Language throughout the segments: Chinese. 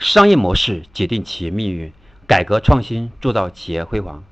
商业模式决定企业命运，改革创新铸造企业辉煌。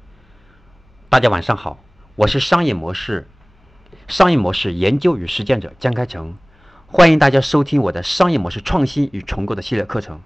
大家晚上好，我是商业模式商业模式研究与实践者江开成，欢迎大家收听我的商业模式创新与重构的系列课程。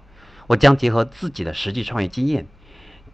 我将结合自己的实际创业经验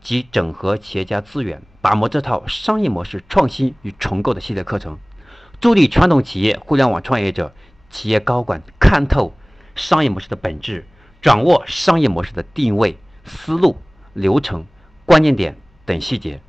及整合企业家资源，打磨这套商业模式创新与重构的系列课程，助力传统企业、互联网创业者、企业高管看透商业模式的本质。掌握商业模式的定位、思路、流程、关键点等细节，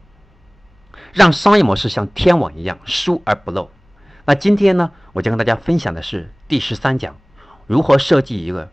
让商业模式像天网一样疏而不漏。那今天呢，我将跟大家分享的是第十三讲：如何设计一个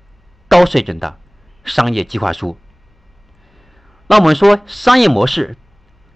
高水准的商业计划书。那我们说，商业模式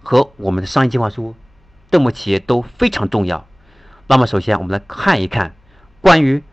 和我们的商业计划书，对我们企业都非常重要。那么，首先我们来看一看关于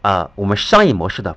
啊我们商业模式的。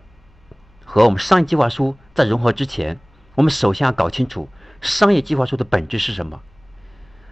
和我们商业计划书在融合之前，我们首先要搞清楚商业计划书的本质是什么。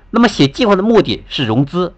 那么写计划的目的是融资，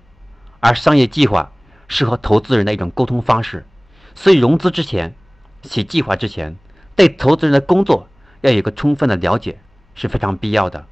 而商业计划是和投资人的一种沟通方式。所以融资之前，写计划之前，对投资人的工作要有一个充分的了解是非常必要的。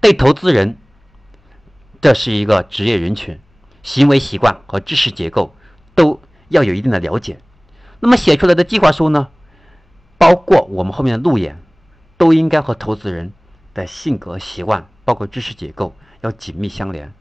对投资人，这是一个职业人群，行为习惯和知识结构都要有一定的了解。那么写出来的计划书呢？包括我们后面的路演，都应该和投资人的性格习惯，包括知识结构要紧密相连。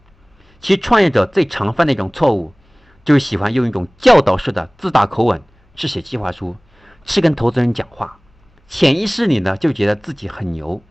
其实创业者最常犯的一种错误，就是喜欢用一种教导式的自大口吻去写计划书，去跟投资人讲话，潜意识里呢就觉得自己很牛，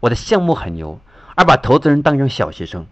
我的项目很牛，而把投资人当成小学生。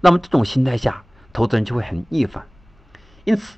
那么这种心态下，投资人就会很逆反。因此，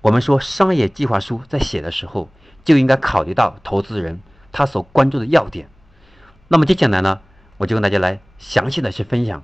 我们说商业计划书在写的时候。就应该考虑到投资人他所关注的要点。那么接下来呢，我就跟大家来详细的去分享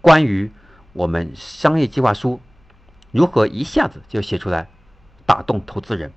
关于我们商业计划书如何一下子就写出来打动投资人。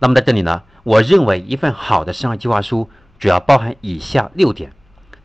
那么在这里呢，我认为一份好的商业计划书主要包含以下六点：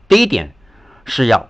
第一点是要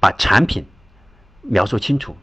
把产品描述清楚，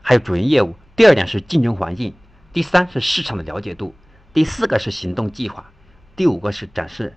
还有主营业务；第二点是竞争环境；第三是市场的了解度。第四个是行动计划，第五个是展示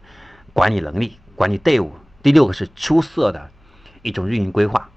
管理能力、管理队伍，第六个是出色的一种运营规划。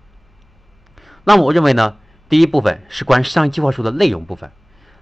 那么我认为呢，第一部分是关于商业计划书的内容部分。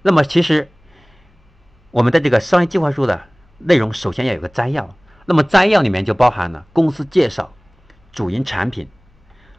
那么其实我们的这个商业计划书的内容，首先要有个摘要。那么摘要里面就包含了公司介绍、主营产品、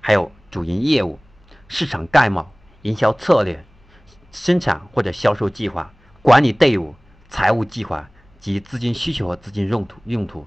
还有主营业务、市场概貌、营销策略、生产或者销售计划、管理队伍。财务计划及资金需求和资金用途用途。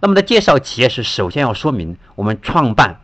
那么在介绍企业时，首先要说明我们创办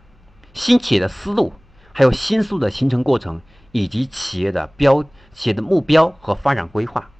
新企业的思路，还有新思路的形成过程，以及企业的标企业的目标和发展规划。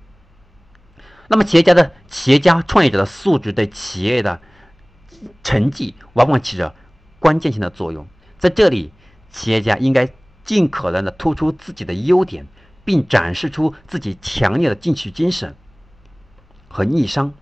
那么企业家的企业家创业者的素质对企业的成绩往往起着关键性的作用。在这里，企业家应该尽可能的突出自己的优点，并展示出自己强烈的进取精神。和逆商，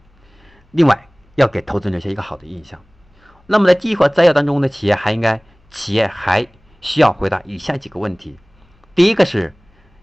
另外要给投资人留下一个好的印象。那么在计划摘要当中呢，企业还应该企业还需要回答以下几个问题：第一个是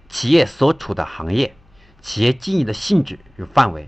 企业所处的行业、企业经营的性质与范围；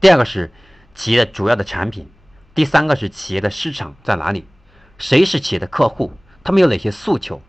第二个是企业的主要的产品；第三个是企业的市场在哪里，谁是企业的客户，他们有哪些诉求；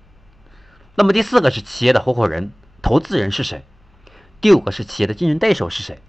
那么第四个是企业的合伙人、投资人是谁；第五个是企业的竞争对手是谁。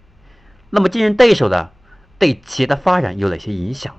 那么竞争对手的对企业的发展有哪些影响？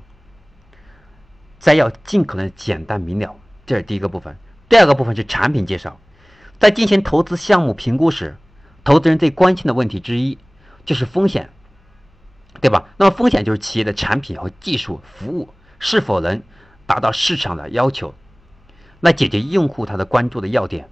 摘要尽可能简单明了，这是第一个部分。第二个部分是产品介绍。在进行投资项目评估时，投资人最关心的问题之一就是风险，对吧？那么风险就是企业的产品和技术服务是否能达到市场的要求，来解决用户他的关注的要点。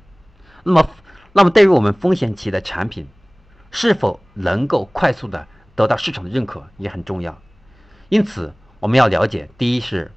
那么，那么对于我们风险企业的产品，是否能够快速的？得到市场的认可也很重要，因此我们要了解：第一是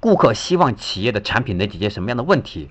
顾客希望企业的产品能解决什么样的问题，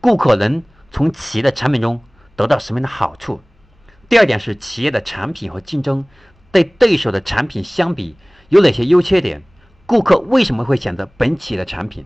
顾客能从企业的产品中得到什么样的好处；第二点是企业的产品和竞争对对手的产品相比有哪些优缺点，顾客为什么会选择本企业的产品；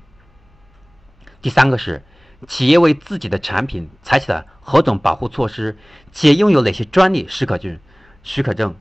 第三个是企业为自己的产品采取了何种保护措施，且拥有哪些专利许可证、许可证。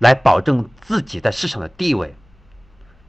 来保证自己在市场的地位。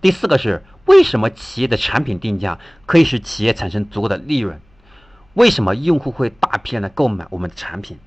第四个是为什么企业的产品定价可以使企业产生足够的利润？为什么用户会大批量的购买我们的产品？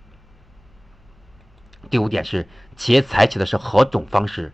第五点是企业采取的是何种方式？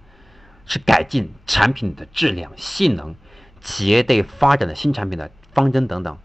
是改进产品的质量、性能，企业对发展的新产品的方针等等。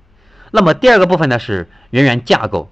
那么第二个部分呢是人员架构。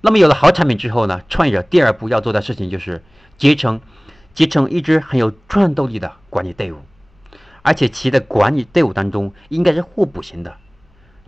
那么有了好产品之后呢，创业者第二步要做的事情就是结成集成一支很有战斗力的管理队伍，而且其的管理队伍当中应该是互补型的，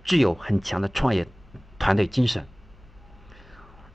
具有很强的创业团队精神。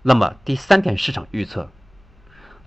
那么第三点，市场预测。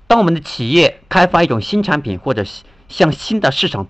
当我们的企业开发一种新产品或者向新的市场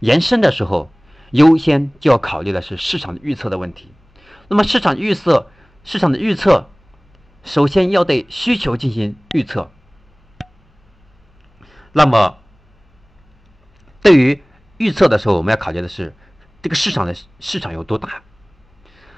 延伸的时候，优先就要考虑的是市场预测的问题。那么市场预测，市场的预测，首先要对需求进行预测。那么对于预测的时候，我们要考虑的是这个市场的市场有多大？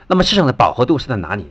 那么市场的饱和度是在哪里？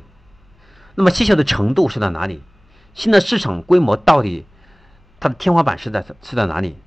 那么需求的程度是在哪里？新的市场规模到底？它的天花板是在是在哪里？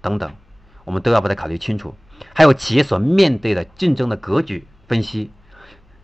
等等，我们都要把它考虑清楚。还有企业所面对的竞争的格局分析，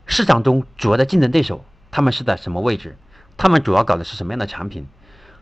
市场中主要的竞争对手他们是在什么位置？他们主要搞的是什么样的产品？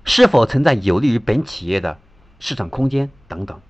是否存在有利于本企业的市场空间等等？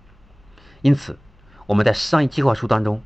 因此，我们在商业计划书当中，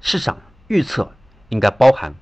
市场预测应该包含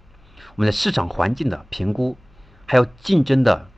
我们的市场环境的评估，还有竞争的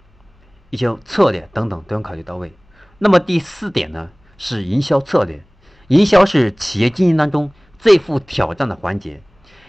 一些策略等等都要考虑到位。那么第四点呢，是营销策略。营销是企业经营当中最富挑战的环节。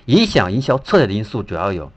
影响营销策略的因素主要有：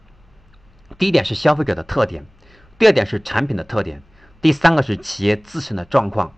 第一点是消费者的特点，第二点是产品的特点，第三个是企业自身的状况，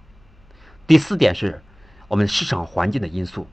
第四点是我们市场环境的因素。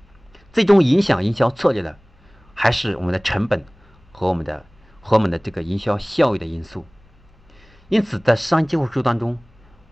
最终影响营销策略的，还是我们的成本和我们的和我们的这个营销效益的因素。因此，在商业计划书当中。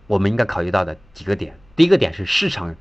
我们应该考虑到的几个点，第一个点是市场，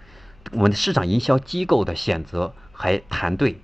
我们的市场营销机构的选择还团队；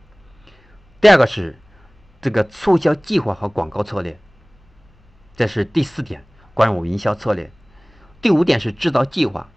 第二个是这个促销计划和广告策略，这是第四点，关于我们营销策略。第五点是制造计划。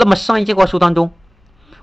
那么商业计划书当中，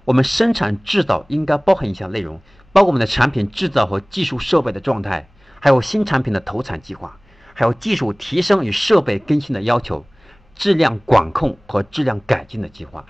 我们生产制造应该包含一项内容，包括我们的产品制造和技术设备的状态，还有新产品的投产计划，还有技术提升与设备更新的要求。质量管控和质量改进的计划。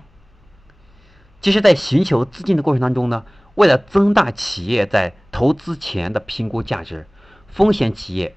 其实，在寻求资金的过程当中呢，为了增大企业在投资前的评估价值，风险企业，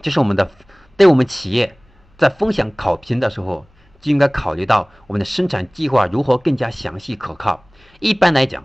就是我们的，对我们企业在风险考评的时候，就应该考虑到我们的生产计划如何更加详细可靠。一般来讲，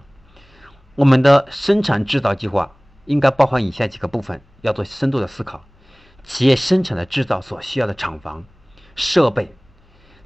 我们的生产制造计划应该包含以下几个部分，要做深度的思考：企业生产的制造所需要的厂房。设备，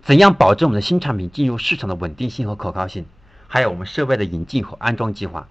怎样保证我们的新产品进入市场的稳定性和可靠性？还有我们设备的引进和安装计划，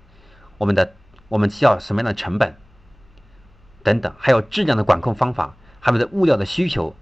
我们的我们需要什么样的成本等等，还有质量的管控方法，还有我们的物料的需求，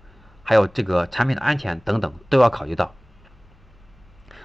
还有这个产品的安全等等都要考虑到。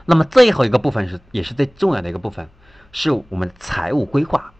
那么最后一个部分是也是最重要的一个部分，是我们财务规划。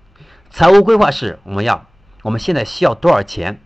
财务规划是我们要我们现在需要多少钱，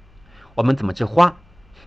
我们怎么去花？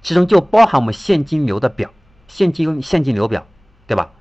其中就包含我们现金流的表，现金现金流表，对吧？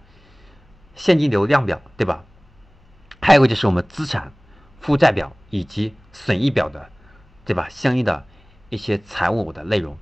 现金流量表，对吧？还有一个就是我们资产负债表以及损益表的，对吧？相应的一些财务的内容，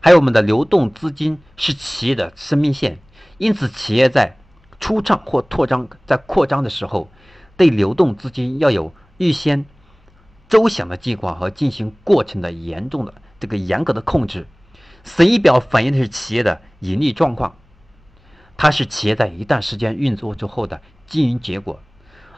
还有我们的流动资金是企业的生命线，因此企业在出账或扩张、在扩张的时候，对流动资金要有预先周详的计划和进行过程的严重的这个严格的控制。损益表反映的是企业的盈利状况，它是企业在一段时间运作之后的经营结果。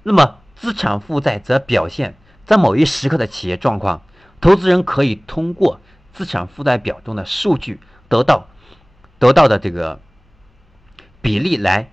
那么资产负债则表现在某一时刻的企业状况。投资人可以通过资产负债表中的数据得到得到的这个比例来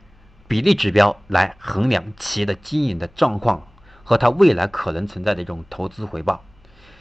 比例指标来衡量企业的经营的状况和它未来可能存在的一种投资回报。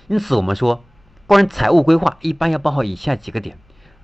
因此，我们说。关于财务规划，一般要包含以下几个点：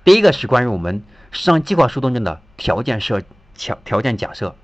第一个是关于我们商业计划书当中的条件设条条件假设；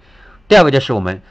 第二个就是我们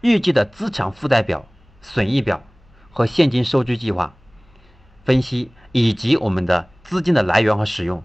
预计的资产负债表、损益表和现金收支计划分析，以及我们的资金的来源和使用。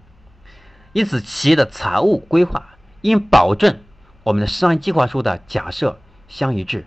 因此，企业的财务规划应保证我们的商业计划书的假设相一致。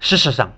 事实上，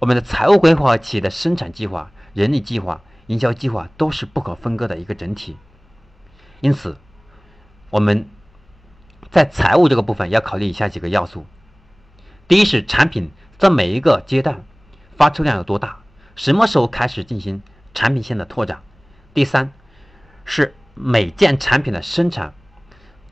我们的财务规划和企业的生产计划、人力计划、营销计划都是不可分割的一个整体。因此，我们在财务这个部分要考虑以下几个要素：第一是产品在每一个阶段发出量有多大，什么时候开始进行产品线的拓展；第三是每件产品的生产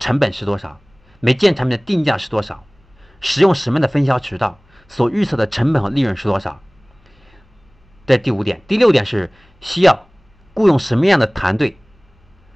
成本是多少，每件产品的定价是多少，使用什么样的分销渠道。所预测的成本和利润是多少？这第五点，第六点是需要雇佣什么样的团队，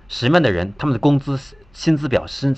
什么样的人，他们的工资薪资表是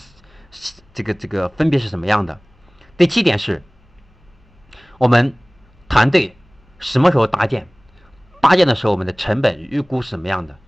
这个这个分别是什么样的？第七点是，我们团队什么时候搭建？搭建的时候我们的成本预估是什么样的？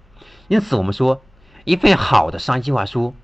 因此，我们说一份好的商业计划书，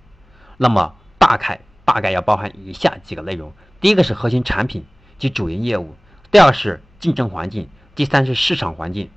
那么大概大概要包含以下几个内容：第一个是核心产品。及主营业务，第二是竞争环境，第三是市场环境、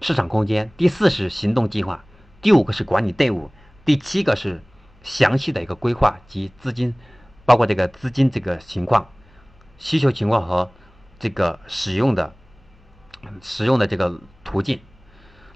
市场空间，第四是行动计划，第五个是管理队伍，第七个是详细的一个规划及资金，包括这个资金这个情况、需求情况和这个使用的使用的这个途径。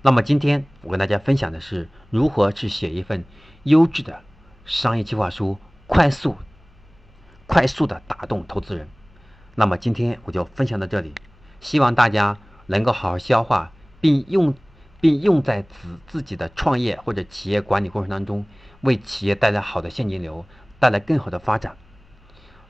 那么今天我跟大家分享的是如何去写一份优质的商业计划书，快速快速的打动投资人。那么今天我就分享到这里，希望大家能够好好消化，并用并用在自自己的创业或者企业管理过程当中，为企业带来好的现金流，带来更好的发展。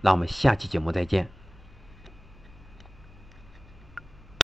那我们下期节目再见。